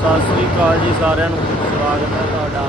ਸਤਿ ਸ੍ਰੀ ਅਕਾਲ ਜੀ ਸਾਰਿਆਂ ਨੂੰ। ਸਵਾਗਤ ਹੈ ਤੁਹਾਡਾ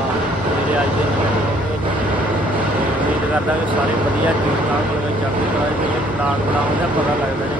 ਮੇਰੇ ਅੱਜ ਦੇ ਨਵੇਂ vlog ਵਿੱਚ। ਤੇ ਉਮੀਦ ਕਰਦਾ ਕਿ ਸਾਰੇ ਵਧੀਆ ਠੀਕ ਠਾਕ ਹੋਵੇ ਚੜ੍ਹਦੀ ਕਲਾ ਵਿੱਚ ਇਹ ਪਲਾਨ ਬਣਾਉਂਦਾ ਪਤਾ ਲੱਗਦਾ ਜੀ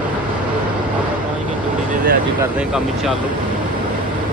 ਆਪਾਂ ਪਹੁੰਚ ਕੇ ਜੁੜੀ ਦੇ ਤੇ ਅੱਜ ਕਰਦੇ ਕੰਮ ਚਾਲੂ।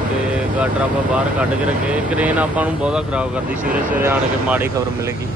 ਤੇ ਗਾਟਰ ਆਪਾਂ ਬਾਹਰ ਕੱਢ ਕੇ ਰੱਖੇ। ਕ੍ਰੇਨ ਆਪਾਂ ਨੂੰ ਬਹੁਤਾ ਖਰਾਬ ਕਰਦੀ। ਸਵੇਰੇ ਸਵੇਰੇ ਆਣ ਕੇ ਮਾੜੀ ਖਬਰ ਮਿਲੇਗੀ।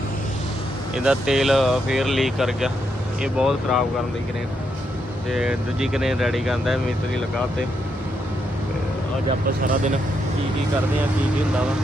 ਇਹਦਾ ਤੇਲ ਫੇਰ ਲੀਕ ਕਰ ਗਿਆ। ਇਹ ਬਹੁਤ ਖਰਾਬ ਕਰਨ ਦੀ ਕ੍ਰੇਨ। ਤੇ ਦੂਜੀ ਕ੍ਰੇਨ ਰੈਡੀ ਕਰਦਾ ਮਿਸਤਰੀ ਲਗਾ ਉੱਤੇ ਤੇ। ਅੱਜ ਆਪਾਂ ਸਾਰਾ ਦਿਨ ਕੀ ਕੀ ਕਰਦੇ ਆ ਕੀ ਕੀ ਹੁੰਦਾ ਵਾ।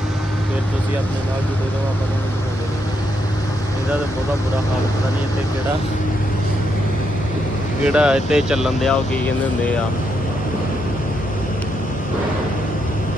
ਫਿਰ ਤੁਸੀਂ ਆਪਣੇ ਨਾਲ ਜੁੜੇ ਰਹੋ, ਆਪਾਂ ਤੁਹਾਨੂੰ ਦਿਖਾਉਂਦੇ ਰਹਾਂਗੇ ਇਹਦਾ ਤਾਂ ਬਹੁਤਾ ਬੁਰਾ ਹਾਲ ਪਤਾ ਨਹੀਂ ਇੱਥੇ ਕਿਹੜਾ ਕਿਹੜਾ ਇੱਥੇ ਚੱਲਣ ਦਿਆ, ਉਹ ਕੀ ਕਹਿੰਦੇ ਹੁੰਦੇ ਆ।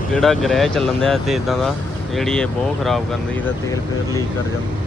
ਕਿਹੜਾ ਗ੍ਰਹਿ ਚੱਲਣ ਦਿਆ ਤੇ ਇਦਾਂ ਦਾ, ਜਿਹੜੀ ਇਹ ਬਹੁਤ ਖਰਾਬ ਕਰਨ ਦੀ, ਇਹਦਾ ਤੇਲ ਫੇਰ ਲੀਕ ਕਰ ਜਾਂਦਾ।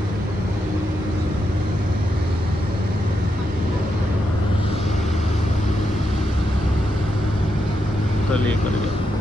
ਲੀਕ ਕਰ ਗਿਆ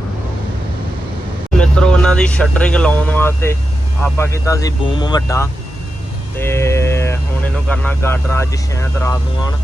ਮਿੱਤਰੋ, ਉਹਨਾਂ ਦੀ ਸ਼ਟਰਿੰਗ ਲਾਉਣ ਵਾਸਤੇ ਆਪਾਂ ਕੀਤਾ ਸੀ ਬੂਮ ਵੱਡਾ। ਤੇ ਹੁਣ ਇਹਨੂੰ ਕਰਨਾ ਗਾਡਰਾ ਅੱਜ ਸ਼ਾਇਦ ਰਾਤ ਨੂੰ ਆਉਣ।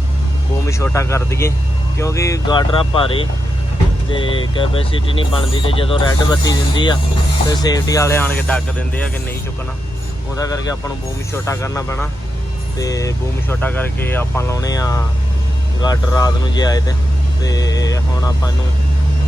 ਬੂਮ ਛੋਟਾ ਕਰ ਦਈਏ। ਕਿਉਂਕਿ ਗਾਡਰਾ ਭਾਰੇ ਤੇ ਕੈਪੈਸਿਟੀ ਨਹੀਂ ਬਣਦੀ ਤੇ ਜਦੋਂ ਰੈੱਡ ਬੱਤੀ ਦਿੰਦੀ ਆ, ਤੇ ਸੇਫਟੀ ਵਾਲੇ ਆਣ ਕੇ ਡੱਕ ਦਿੰਦੇ ਆ ਕਿ ਨਹੀਂ ਚੁੱਕਣਾ। ਉਹਦਾ ਕਰਕੇ ਆਪਾਂ ਨੂੰ ਬੂਮ ਛੋਟਾ ਕਰਨਾ ਪੈਣਾ। ਤੇ ਬੂਮ ਛੋਟਾ ਕਰਕੇ ਆਪਾਂ ਲਾਉਣੇ ਆ ਗਾਡਰ ਰਾਤ ਨੂੰ ਜੇ ਆਏ ਤੇ। ਤੇ ਹੁਣ ਆਪਾਂ ਇਹਨੂੰ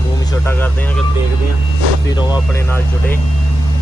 ਬੂਮ ਛੋਟਾ ਕਰਦੇ ਆ ਕਿ ਦੇਖਦੇ ਆ, ਤੁਸੀਂ ਰਹੋ ਆਪਣੇ ਨਾਲ ਜੁੜੇ।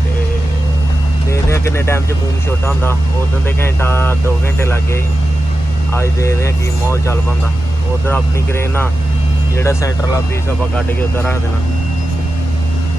ਤੇ ਦੇਖਦੇ ਆ ਕਿੰਨੇ ਟਾਈਮ 'ਚ ਬੂਮ ਛੋਟਾ ਹੁੰਦਾ। ਉਦੋਂ ਦੇ ਘੰਟਾ 2 ਘੰਟੇ ਲੱਗੇ ਅੱਜ ਦੇਖਦੇ ਆ ਕੀ ਮਾਹੌਲ ਚੱਲ ਪੰਦਾ ਉਧਰ ਆਪਣੀ ਕਰੇਨ ਆ, ਜਿਹੜਾ ਸੈਂਟਰ ਵਾਲਾ ਪੀਸ ਆਪਾਂ ਕੱਢ ਕੇ ਉੱਧਰ ਰੱਖ ਦੇਣਾ।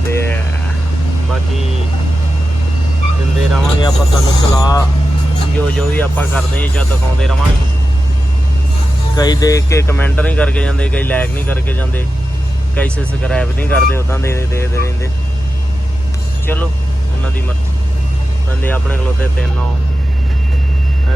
ਤੇ ਬਾਕੀ ਦਿੰਦੇ ਰਵਾਂਗੇ ਆਪਾਂ ਤੁਹਾਨੂੰ ਸਲਾਹ। ਜੋ ਜੋ ਵੀ ਆਪਾਂ ਕਰਦੇ ਹਾਂ ਜਾਂ ਦਿਖਾਉਂਦੇ ਰਵਾਂਗੇ। ਕਈ ਦੇਖ ਕੇ ਕਮੈਂਟ ਨਹੀਂ ਕਰਕੇ ਜਾਂਦੇ, ਕਈ ਲਾਈਕ ਨਹੀਂ ਕਰਕੇ ਜਾਂਦੇ। ਕਈ ਸਬਸਕ੍ਰਾਈਬ ਨਹੀਂ ਕਰਦੇ ਉਦਾਂ ਦੇ ਦੇ ਦੇਖਦੇ ਰਹਿੰਦੇ। ਚਲੋ, ਉਹਨਾਂ ਦੀ ਮਰਜ਼ੀ। ਬੰਦੇ ਆਪਣੇ ਕੋਲ ਤੇ ਤਿੰਨ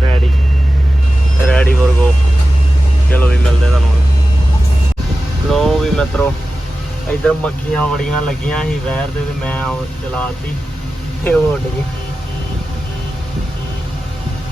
ਰੈਡੀ ਰੈਡੀ ਫॉर ਗੋ। ਚਲੋ ਵੀ ਮਿਲਦੇ ਤੁਹਾਨੂੰ ਲੋ ਵੀ ਮਿੱਤਰੋ, ਇਧਰ ਮੱਖੀਆਂ ਬੜੀਆਂ ਲੱਗੀਆਂ ਸੀ ਵੈਰ ਦੇ ਤੇ ਮੈਂ ਉਹ ਚਲਾਤੀ ਤੇ ਉਹ ਉੱਡ ਗਈ।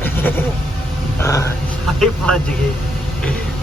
ਆਈ ਭੱਜ ਗਏ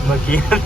ਮੱਖੀਆਂ।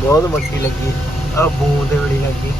ਬਹੁਤ ਮੱਖੀ ਲੱਗੀ। ਆ ਬੂੰਦ ਤੇ ਬੜੀ ਲੱਗੀ।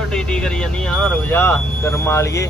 ਤੂੰ ਟੀਟੀ ਕਰੀ ਜਾਨੀ ਆ ਰੋਜਾ ਕਰਮ ਵਾਲੀਏ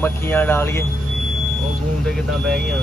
ਮੱਖੀਆਂ ਡਾਲੀਏ ਉਹ ਬੂੰਦ ਤੇ ਕਿਦਾਂ ਬਹਿ ਗਈਆਂ?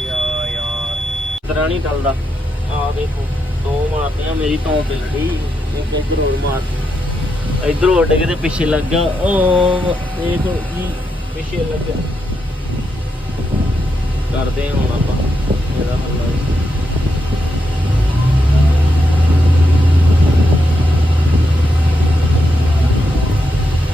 ਯਾ ਤਰ੍ਹਾਂ ਨਹੀਂ ਚੱਲਦਾ ਆ ਦੇਖੋ, ਦੋ ਆ ਮੇਰੀ ਤੋਂ ਪੈਂਦੀ ਇੱਕ ਇੱਧਰ ਹੋਰ ਮਾਰ ਇੱਧਰ ਉੱਡ ਕੇ ਤੇ ਪਿੱਛੇ ਲੱਗ ਗਿਆ। ਉਹ ਦੇਖੋ ਜੀ ਪਿੱਛੇ ਲੱਗ ਗਿਆ? ਕਰਦੇ ਹਾਂ ਹੁਣ ਆਪਾਂ। ਇਹਦਾ ਹੱਲ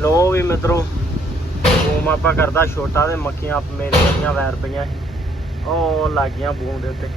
ਲੋ ਵੀ ਮਿੱਤਰੋ ਬੂਮ ਆਪਾਂ ਕਰਦਾ ਛੋਟਾ ਤੇ ਮੱਕੀਆਂ ਆਪ ਮੇਰੇ ਪਈਆਂ ਵੈਰ ਪਈਆਂ ਉਹ ਲੱਗ ਗਈਆਂ ਬੂਮ ਦੇ ਉੱਤੇ।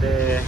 ਤੇ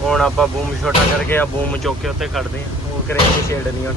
ਹੁਣ ਆਪਾਂ ਬੂਮ ਛੋਟਾ ਕਰਕੇ ਆ ਬੂਮ ਚੁੱਕ ਕੇ ਉੱਤੇ ਖੜਦੇ ਆ। ਉਹ ਕਰੇ ਤੇ ਛੇੜਨੀ ਹੁਣ।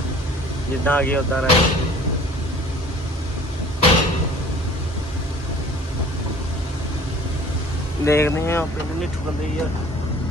ਜਿੱਦਾਂ ਆ ਗਈ ਉਦਾਂ ਰਹਿ ਦੇਖਦੇ ਆ ਆਪੇ ਨਹੀਂ ਠੁਕੰਦੇ ਯਾਰ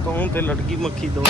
ਤੋਂ ਤੇ ਲੜਕੀ ਮੱਖੀ ਦੋ।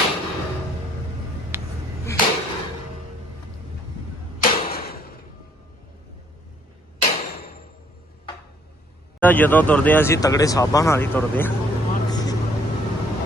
ਜਦੋਂ ਤੁਰਦੇ ਆ ਅਸੀਂ ਤਗੜੇ ਸਾਬਾਂ ਨਾਲ ਹੀ ਤੁਰਦੇ ਆ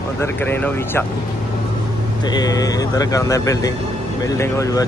ਉਧਰ ਕਰੇਨ ਹੋ ਗਈ ਤੇ ਇਧਰ ਕਰਦਾ ਬਿਲਡਿੰਗ ਬਿਲਡਿੰਗ ਹੋ ਜੂਗਾ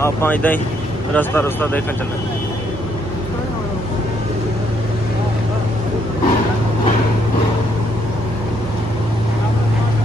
ਆਪਾਂ ਇਦਾਂ ਹੀ ਰਸਤਾ ਰਸਤਾ ਦੇਖਣ ਚੱਲੇ।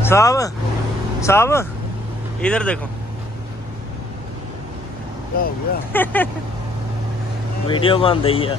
ਸਾਹਿਬ ਸਾਹਿਬ ਇਧਰ ਦੇਖੋ। ਕੀ ਹੋ ਗਿਆ? ਵੀਡੀਓ ਬਣ ਰਹੀ ਆ।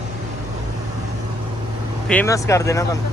ਫੇਮਸ ਕਰ ਦੇਣਾ ਤੁਹਾਨੂੰ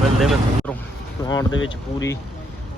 ਮਿਲਦੇ ਮਿੱਤਰੋ ਪਲਾਂਟ ਦੇ ਵਿੱਚ ਪੂਰੀ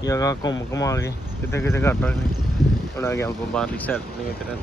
ਜਗ੍ਹਾ ਘੁੰਮ ਘੁਮਾ ਕੇ ਕਿਤੇ ਕਿਤੇ ਘੱਟ ਰੱਖਨੇ ਹੁਣ ਆ ਗਿਆ ਆਪਾਂ ਬਾਹਰਲੀ ਸਾਈਡ ਤੇ ਕਰਨ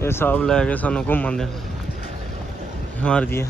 ਇਹ ਸਭ ਲੈ ਕੇ ਸਾਨੂੰ ਘੁੰਮਣ ਦੇ ਮਾਰ ਦਿਆ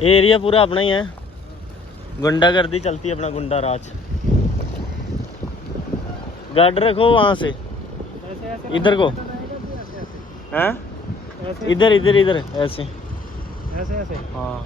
ਇਹ ਏਰੀਆ ਪੂਰਾ ਆਪਣਾ ਹੀ ਹੈ गुंडागर्दी चलती है अपना गुंडा राज गार्ड रखो वहां से इधर को हैं? ऐसे? इधर इधर इधर ऐसे। ऐसे ऐसे? हाँ।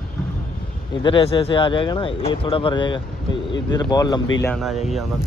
इधर ऐसे ऐसे आ जाएगा ना ये थोड़ा भर जाएगा। तो इधर बहुत लंबी लाइन आ जाएगी यहाँ तक।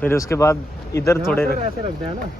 फिर उसके बाद इधर थोड़े रख ऐसे रख देना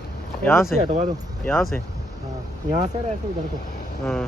यहाँ से? हटवा दो। यहाँ से? हाँ। यहाँ से ऐसे इधर को। हाँ।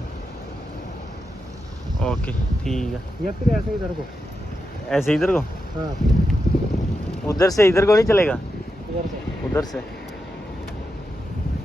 ओके ठीक है। या फिर ऐसे इधर को। ऐसे इधर को? हाँ। उधर से इधर को नहीं चलेगा? इधर से। उधर से।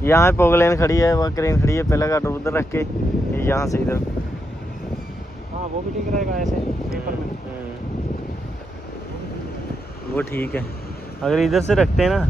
यहाँ पोगलेन खड़ी है वहाँ क्रेन खड़ी है पहला गाटर उधर रख के यहाँ से इधर। हाँ वो भी ठीक रहेगा ऐसे पेपर में। वो ठीक है। अगर इधर से रखते हैं ना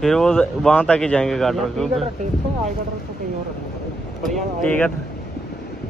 फिर वो वहाँ तक ही जाएँगे गाटर टी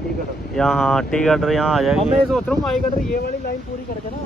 टी कटर यहाँ हाँ टी कटर यहाँ आ अब मैं सोच रहा हूँ आई कटर ये वाली लाइन पूरी करके ना।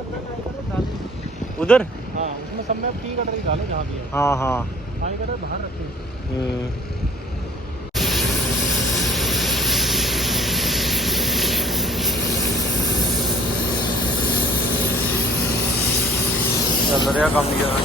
उधर? हाँ उसमें सब में टी कटर ही डाले जहाँ भी है। हाँ हाँ। ਤਾਂ ਹੀ ਬਾਹਰ ਰੱਖੇ ਹੂੰ ਚੱਲ ਰਿਹਾ ਕੰਮ ਯਾਰ।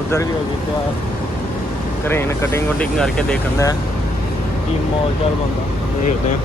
ਉਧਰ ਵੀ ਹੋ ਗਈ ਕਰੇਨ ਕਟਿੰਗ ਕਟਿੰਗ ਕਰਕੇ ਦੇਖਣ ਦਾ ਕੀ ਮੌਲ ਚਾਲ ਬੰਦਾ। ਦੇਖਦੇ ਆ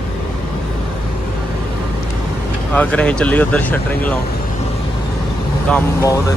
ਆ ਕਰੇ ਚੱਲੀ, ਉਧਰ ਸ਼ਟਰਿੰਗ ਲਾਉਣ। ਕੰਮ ਬਹੁਤ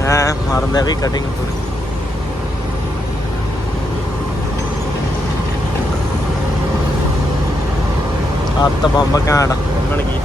ਹੈ। ਮਾਰਦਾ ਵੀ ਕਟਿੰਗ ਪੂਰੀ ਹੱਥ ਬੰਬ ਘਾੜ ਬਣ ਗਈ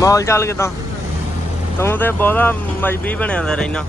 ਮਾਲ ਚਾਲ ਕਿਦਾਂ? ਤੂੰ ਤੇ ਬਹੁਤਾ ਮਜਬੀ ਬਣਿਆ ਦਾ ਰਹਿਣਾ।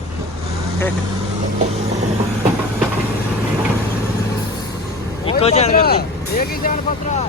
ਇੱਕੋ ਜਾਣ ਕਰਦੀ ਇਹ ਕੀ ਜਾਣ ਪਤਰਾ?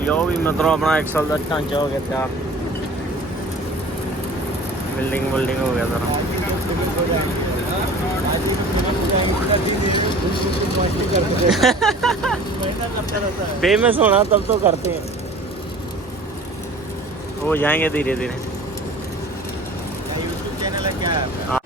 ਲੋ ਵੀ ਮਤਲਬ ਆਪਣਾ ਇੱਕ ਸਾਲ ਦਾ ਢਾਂਚਾ ਹੋ ਗਿਆ ਤਿਆਰ ਬਿਲਡਿੰਗ ਬਿਲਡਿੰਗ ਹੋ ਗਿਆ ਜ਼ਰਾ फेमस होना तब तो करते हैं हो जाएंगे धीरे धीरे यूट्यूब चैनल है क्या है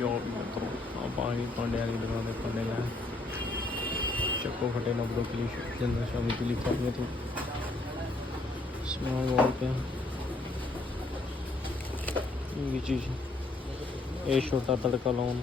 ਯੋ ਮਿੱਤਰੋ ਆਪਾਂ ਹੀ ਪਾਂਡਿਆਂ ਦੀ ਦੁਕਾਨ ਦੇ ਪੰਡੇ ਲੈ ਚੱਕੋ ਫਟੇ ਨਾ ਬਰੋਕਲੀ ਜਿੰਨਾ ਸ਼ਾਮੀ ਤੇ ਲਿਖਾ ਗਿਆ ਤੂੰ ਸਮਾਨ ਹੋਰ ਪਿਆ ਇਹ ਵੀ ਚੀਜ਼ ਇਹ ਛੋਟਾ ਤੜਕਾ ਲਾਉਣ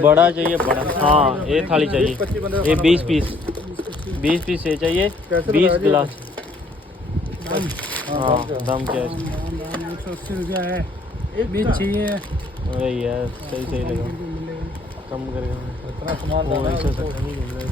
बड़ा चाहिए बड़ा हाँ ये थाली चाहिए ये बीस पीस बीस पीस ये चाहिए बीस गिलास हाँ दम क्या है एक सौ अस्सी रुपया है बीच चाहिए वही है सही सही लगा कम करेगा इतना सामान वो एक सौ सत्तर नहीं मिल रहा है।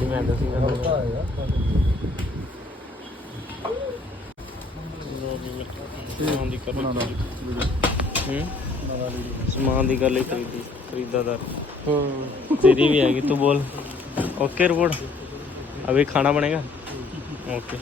ये मैं दस ही कर दूंगा। ਸਮਾਨ ਦੀ ਕਰ ਲਈ ਸਮਾਨ ਦੀ ਕਰ ਲਈ ਖਰੀਦੀ ਖਰੀਦਾਦਾਰ तेरी भी आएगी तू बोल ओके रिपोर्ट अभी खाना बनेगा ओके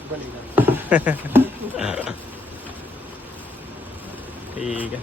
ठीक है।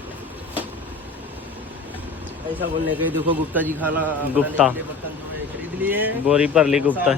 ऐसा बोलने के देखो गुप्ता जी खाना गुप्ता। खरीद लिए। बोरी भर ली गुप्ता।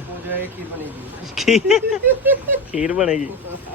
खीर बनेगी।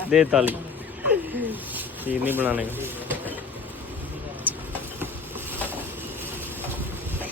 दे ताली। खीर नहीं बनाने का।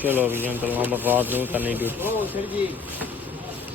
चलो अभी अंकल वहाँ बात नहीं करनी ड्यूटी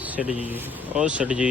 सिट जी। ओ सिट जी।